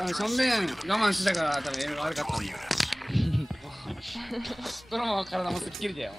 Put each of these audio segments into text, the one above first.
多分正面我慢してたから多分エムが悪かったんだよ。そのまま体もすっきりだよ。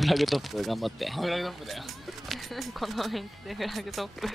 フラグトップ頑張って。フラグトップだよ。このメンツでフラグトップ。おい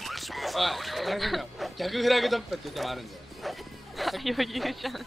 逆フラグトップっていう手もあるんだよ。余裕じゃん。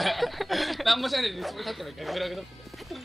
何もしないでリスプ立っても逆フラグトップだよ。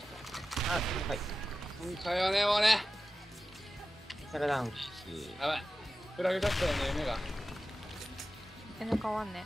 あはい。今回はねもうね。サラダウンやばい。フラグトップへの夢が。えの変わんね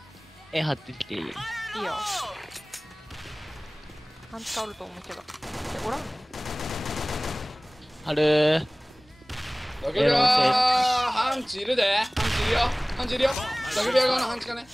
え張ってきていいいいよ。パンチ変わると思うけどえおらんの？はるドケビアハンチいるで。ハンチいるよ。ハンチいるよ。ドケビア側のハンチかね。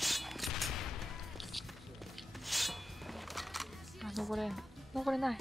あ登れん。登れない。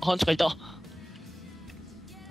ハンチがいた。ハ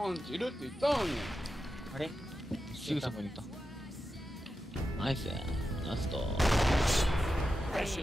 ンチいるって言ったのに。あれ？すぐそこにいたナイスラスト。はいナイス。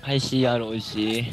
はい。CR おい。しいい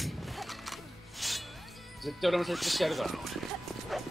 絶対俺も設置してやるから。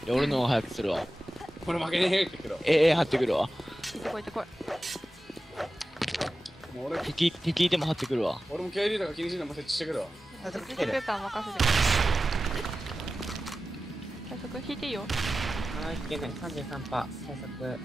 や俺の方が早くするわ。俺負けねえってくるええ張ってくるわ。行ってこい行ってこい。もう俺敵敵いても張ってくるわ。俺も KD とか気にしないでも設置してくるわ。早速設来てる置セーター任せて。最速引いていいよ。あーいけない。33%パー最速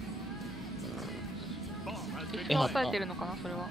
一番抑えてるのかなそれは。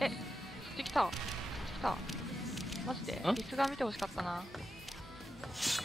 えそっち来た。そっち来た。マジで？んリスが見てほしかったな。そ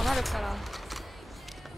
うなるから。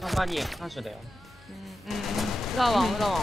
この場に反射だよ。うんうん裏ワン裏ワン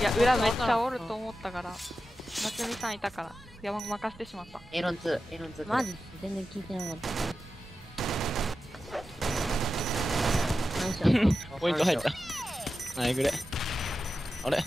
いや裏めっちゃおると思ったから。夏美さんいたから。山任せてしまった。エロン2エロン2マジ全然聞いてなかった ポイント入った。ナイグレ。あれ？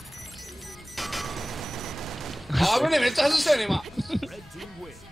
あ 危ねえめっちゃ外したよね今。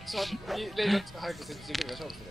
ちょっとレイどっちか早く設置できるか勝負す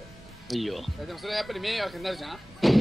る。いいよ。いやでもそれはやっぱり迷惑になるじゃん。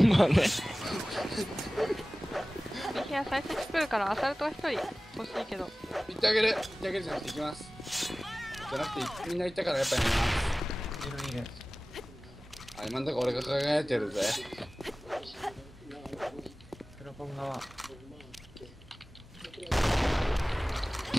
まあね。部屋最初作るからアサルトは一人欲しいけど。言ってあげる。言ってあげるじゃなくて行きます。じゃなくてみんな言ったからやっぱりやめます。いるいる。あ今んとこ俺が輝いてるぜプロコン側。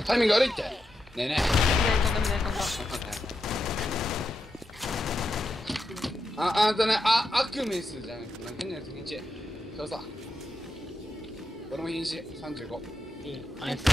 タイミング悪いって。ねえねえ。あ、あんたね、あ、アクメスじゃなくて、変なやつ禁止。そうさ。俺も瀕死、35。いい。ナイス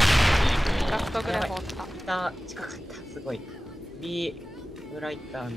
ラストグラフォったいた。近かった。すごい。B 裏行ったあの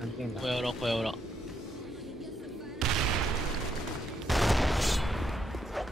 なんていうんだ。小屋裏小屋裏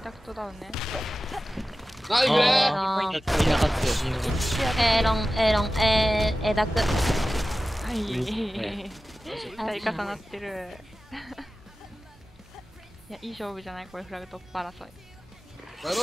ダクトダウンね。ナイフね。いなかロンエーロンエーエダク。はい。ね大重なってる。いやいい勝負じゃない？これフラグトップ争い。だろ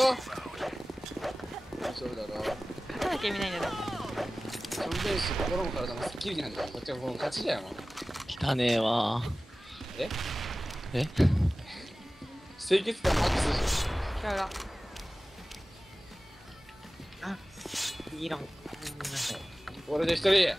そうだろ。勝たなきゃ意味ないんだよ。ションベンシ、心も体もスッキリなんだよ。こっちはもう勝ちだよ。もう汚ねえわ。え？え？清潔感マックスでし裏裏あいいロンごめんなさいょ。俺で一人。脱落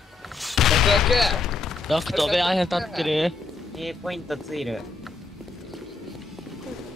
ダクトベアへ立ってる A ポイントツイル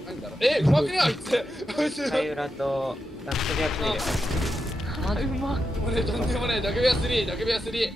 なんだろう。え、うまくねあい？つ。あいつ。サイ裏とダクトビアツイルあうまっもうね、とんでもない。ダクビア3、ダクビア3。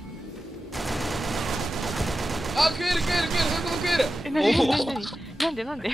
あ、食える食える食える、それとも食える。えなになになんで？なんで？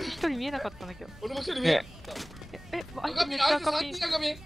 一人見えなかったんだけど。俺も一人見えた。ええあいつっちゃ赤3身人赤身。いえ？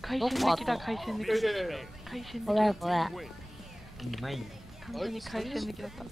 回線抜きだ回線抜き。やいやいやいや。回線怖抜い怖いうまいねき完全に回線抜きだった。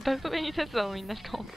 ダクトベニ説だもんみんなしかも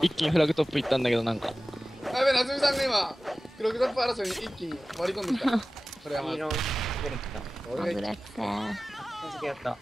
一気にフラグトップ行ったんだけどなんか。やべえ、夏美さんが今、クロックトップ争いに一気に割り込んできた。これはまずイーロン出て。きた俺がやった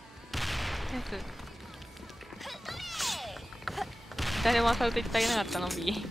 誰もアサルト言ってあげなかったの？B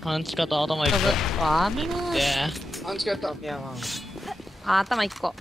パンチ方頭いく飛ぶわ危ない。でアンチあ頭一個。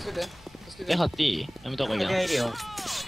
助けて。助けて。っていい？やめた方がいいな。よ。ナイス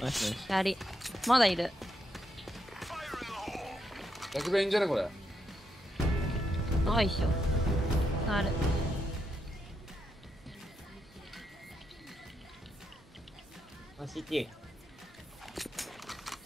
ナイス。やり。まだいる。逆弁じゃねこれ。あいしょ。ある CT。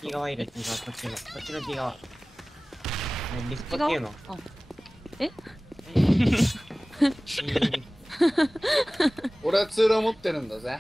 T 側いる、T 側、こっちの。こっちの T 側。ねリスポっていうの？あ。え？え？ー俺はツールを持ってるんだぜ。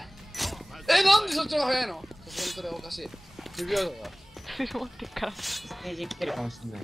えなんでそっちの方が早いの？さすがにそれはおかしい。10秒だかツール持ってっから。ステージ来てるかもしんない。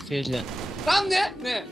政治だなんで？ねえ。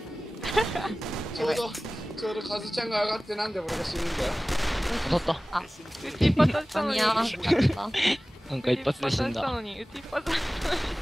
ちょうどちょうどカズちゃんが上がってなんで俺が死ぬんだよ当た。っうち一発出した間のになかった。た。なんか一発で死んだ。うち一発出したのに。うち一発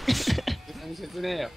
出した何説ねえよ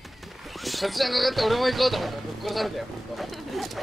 カズちゃんが上がって俺も行こうと思ったらぶっ殺されたよ。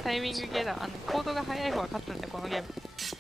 タイミングゲーだあの行動が早い方が勝つんだよこのゲーム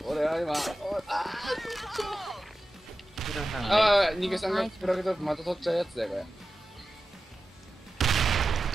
俺は今おああー逃げさんがプラグトップまた取っちゃうやつだよこれ。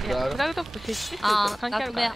いやフラグトップ設置数とあーか関係あるからね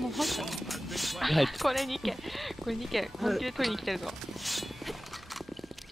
もう入ったのはい。これ2件これ2件本気で取りに来てるぞ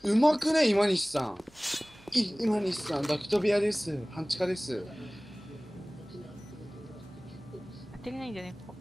うまくね今西さんい今西さんダクトビアです半地下です当てれないんだよねここ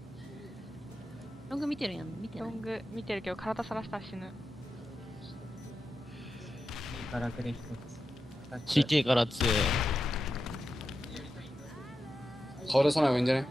ロング見てるやん。見てない。ロング見てるけど体さらしたら死ぬからくれ一つ。CT から2。顔出さない方がいいんじゃね？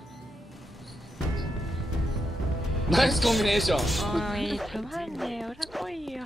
ナイスコンビネーションおいつまんねえ裏来いよ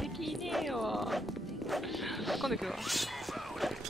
敵いねえよ突っ込んでくるわ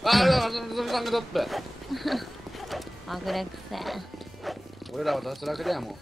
あーだからそのさんがトップ。アグレックセ。俺らは脱落だよも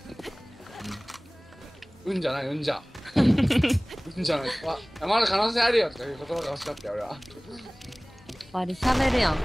う、うん、じゃないうんじゃ。うんじゃない。わまだ可能性あるよとかいう言葉が欲しかったよ俺は。バリ喋るやん。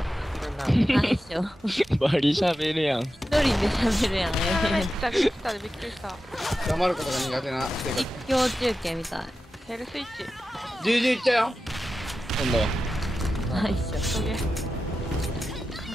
ヒロさん 何しよう。バリ喋るやん。一人で喋るやん。めっちゃびっくりしたびっくりした黙ることが苦手な性実格況中継みたい。ヘルスイッチ GG いっちゃうよ今度は。何しよクソゲー完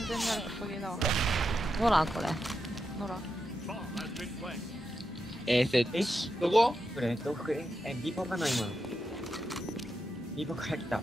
全なるクソゲーだわう。ほら、これ。ノラえー、設え置。どこ？これ、どこ？え、え、ビポかな、今の。ビポから来た。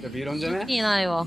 じゃあビーロンじゃね？いいないわ。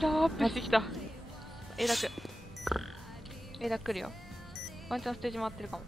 ジャーアップしてきた。A ダク A ダク来るよ。ワンチャンステージ回ってるかも。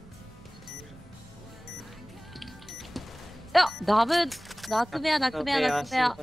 いや、ダブ、ダークベア、ダークベア、ダークベア。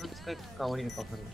何使いか降りるかわかんない。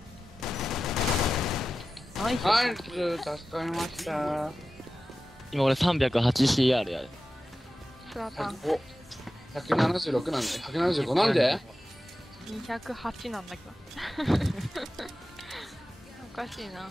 ナイス。はい助かりました。今俺 308CR やる。スラタンお176なんで175なんで？208なんだけどおかしいな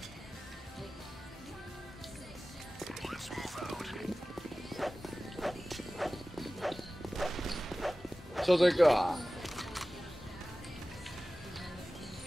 ちょうど行くわ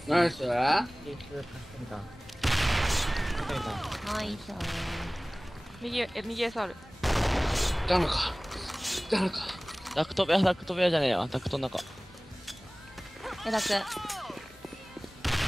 ナイス。ナイス。右え右 SR だのかだのかダクト部屋、ダクト部屋じゃねえよ。ダクトの中。エダク。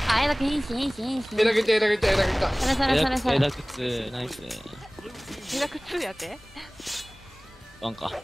あ、エダク変身、変身、変身。えだけてえだけてえだけたそれそれそれそれ。えダク2、ナイス。ク2やって？ワンか。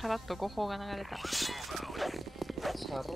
さらっと誤報が流れたさらっと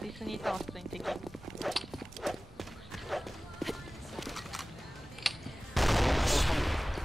リスにいたわ普通に敵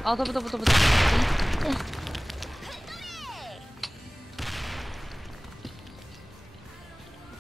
あ、飛ぶ飛ぶ飛ぶ飛ぶ。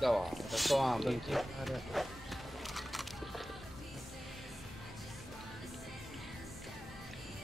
だわ。私は元気ある。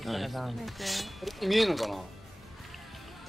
ナイスだナイスこれって見えるのかな？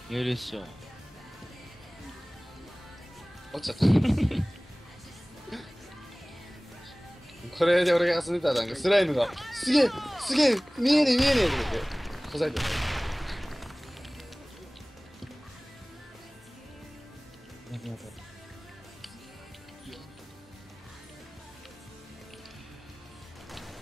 言えるっしょ。落ちちゃった。これで俺が遊んでたらなんかスライムが「すげえすげえ見えねえ見えねえ」って言ってこさえてるやべやべ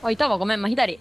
あ、いたわ、ごめん、まあ、左。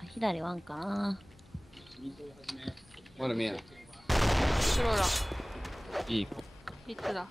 あ左ワンかな。まだ見えないスローラいい。子。いつだ。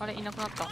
あれいなくなった。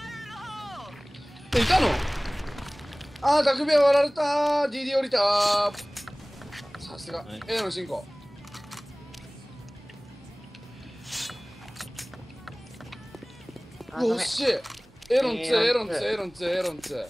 えいたの？あーダクベア割られたー。DD 降りたー。さすが。はい。A の進行あ、ごめん。おっしい。エロン2エエロン2ロン2エロン2エロン2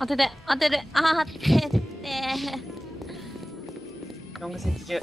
当てて当ててあ当ててロング設置中。ない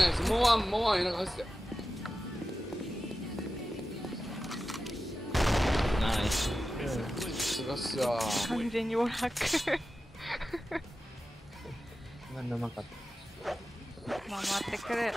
ないもうワンもうワン田舎走って。ナイス。うん。すがっすわ完全にオラック今のうまかっまあ回ってくる。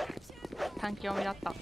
短期読みだった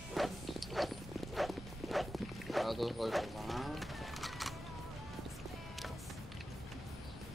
あどこ行こうかな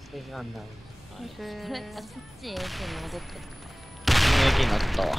ステージワンだ。ナイスこれあそっち AK に戻って攻撃になったわ。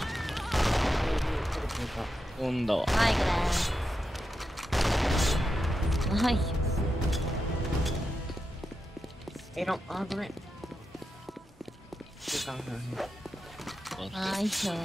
飛んだわはいこれはいエロン、あ、ごめん。時間半はいしょよ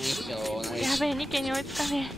いしょナイスやべえ2件に追いつかね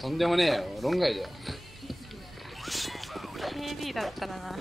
とんでもねえよ。論外だよ。え KD だったらな。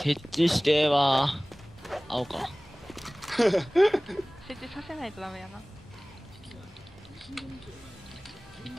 設置しては青か。設置させないとダメやな。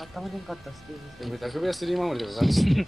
頭でんかったステージでも拓部はスリー守りとかガチで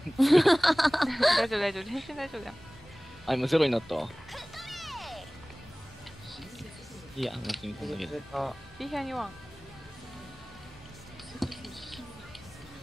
大丈夫大丈夫。全然大丈夫だよあ今ゼロになったわ。いや夏に飛んだけどか。B 部屋にワン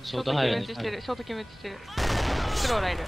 ショート入る決め打ちしてるショート決め打ちしてる。スローライル。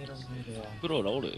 エロン見るわ。プローラおる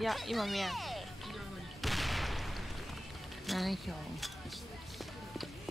いや今見えん。ナイスよ。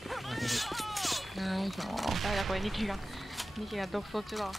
今出るナイスよ。ダメだこれ2機が。2機が独走中だわ。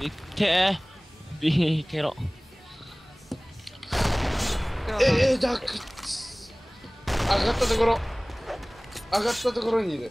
いってー。ビーケロええダク上がったところ。上がったところにいる。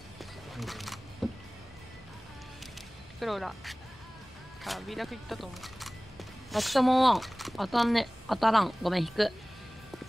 スローラあ B ダク行ったと思う。バクタモンワン。当たんね。当たらん。ごめん引く。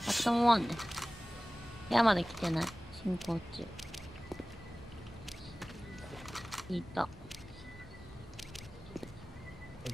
バクタモンワンね。部屋まで来てない。進行中。いた。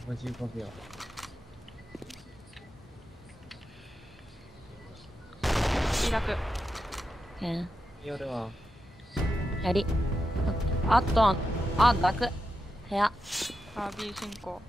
55秒。クえー。夜は、やり。ああとはあダク部屋。あ B 進行。は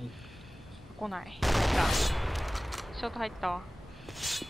い。来ない。入った。ショート入ったわ。シ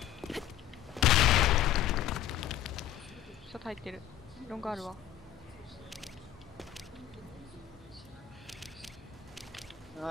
ョート入ってる。ロングあるわ。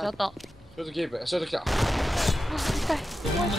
ちょっとショートキープ。ショート来た。あ痛い。もう一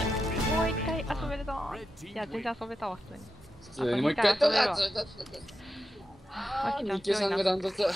もう一回遊べるぞ。いや全然遊べたわ普通に。普通に。もう一回やったあと二回ああきちゃん池さんがダントツ。フ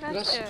ラッシシュ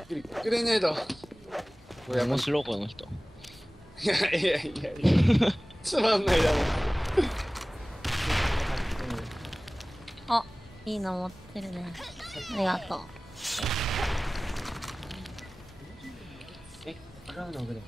面白いこの人。いやいやいやいや。つまんないだろ。あいいの持ってるね。ありがとうえ、クラウのグレ。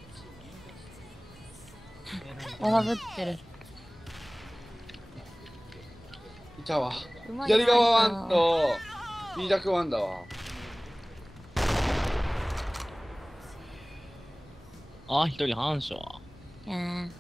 おがぶってる。いたわうまいな左側ワンと B ダクワンだわあ一人反射えー、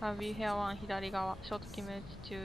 あ B ヘアワン左側ショート決め打ち中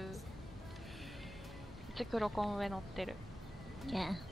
1クロコン上乗ってるえー、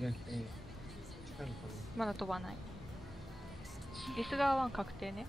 てる人に。近いのかまだ飛ばない。リス側ワン確定ね。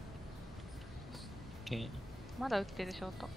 系まだ打ってるショート。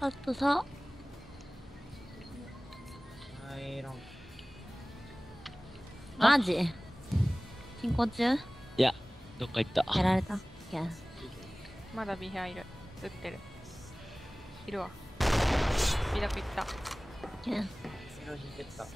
あとさ。なアイロン。マジ？進行中？やいやどっか行った。られた？いや。まだ B ヘアいる打ってる。いるわ。B ダクいった。いや。った。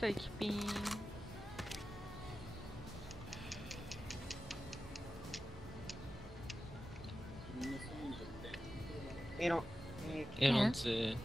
一人キピーンエロ。ン。えエロン2ー、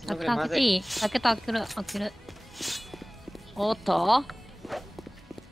そタクのぐらいい？タクいいタクタクる開ける。おっと。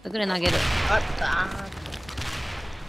タクル投げる。あっ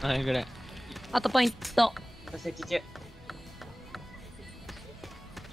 た。あれぐらいあとポイント。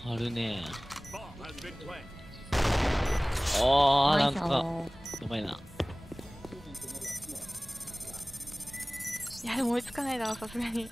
あるねあーなんかナイス。よやばいな。いやでも追いつかないだろさすがに。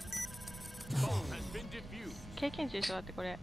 経験値でしょだってこれ。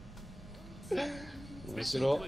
後ろ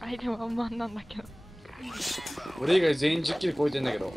アイテムワンマンなんだけど。俺以外全員10キロ超えてんだけど。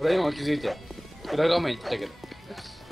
俺今気づいて裏画面行ったけど。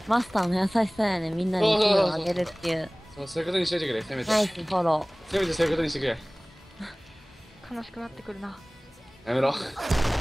マスターの優しさやねみんなにキルをあげるっていうそうそういうことにしといてくれ。せめて。ナイスフォロせめてそういうことにしてくれ。悲しくなってくるな。やめろ。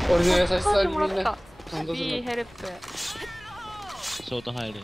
俺の優しあさにみんなもらった。感動す B るのヘルプ。ショート入る。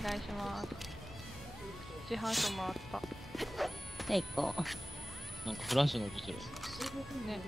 お願いします。自販機もらった。ーでいこうなんかフラッシュの音する。ね。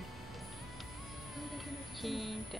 キーンって。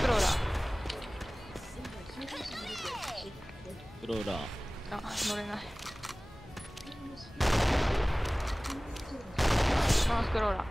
クローラー。クローラー。あ乗れないあスクローラ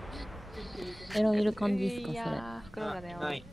エロいる感じですかースクローラーだよ。ない。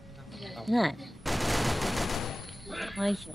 それない。ナイス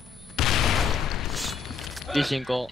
B 進行。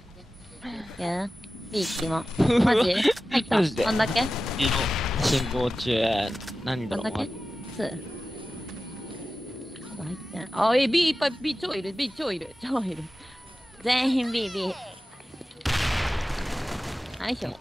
いや B 行きま マジ？入った。マジで。あんだけ？B の進行中。何だろう。あんだけ？入ってない。あえ B いっぱい B 超いる。B 超いる。超いる。全員イスよいけるい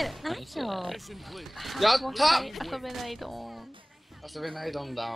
ける。ナイスよやった。遊べないどーん遊べないどんだ